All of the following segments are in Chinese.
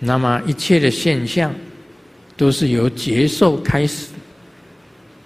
那么一切的现象都是由接受开始。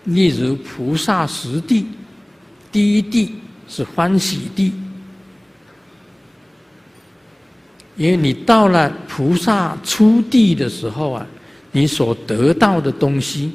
例如菩萨十地，第一地是欢喜地，因为你到了菩萨初地的时候啊，你所得到的东西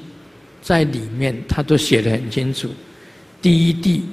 在里面，他都写得很清楚。第一地，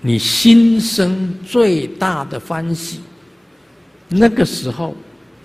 你心生最大的欢喜，那个时候。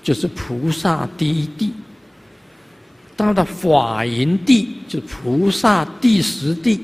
就是菩萨第一地，到了法云地，就菩萨第十地。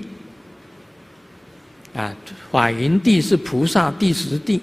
啊，法云地是菩萨第十地，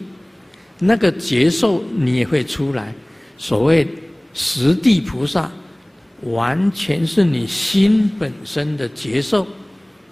那个劫受你也会出来。所谓十地菩萨，完全是你心本身的劫受，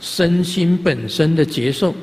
身心本身的劫受，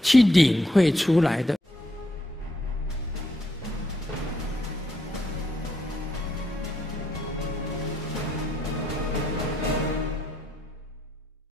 去领会出来的。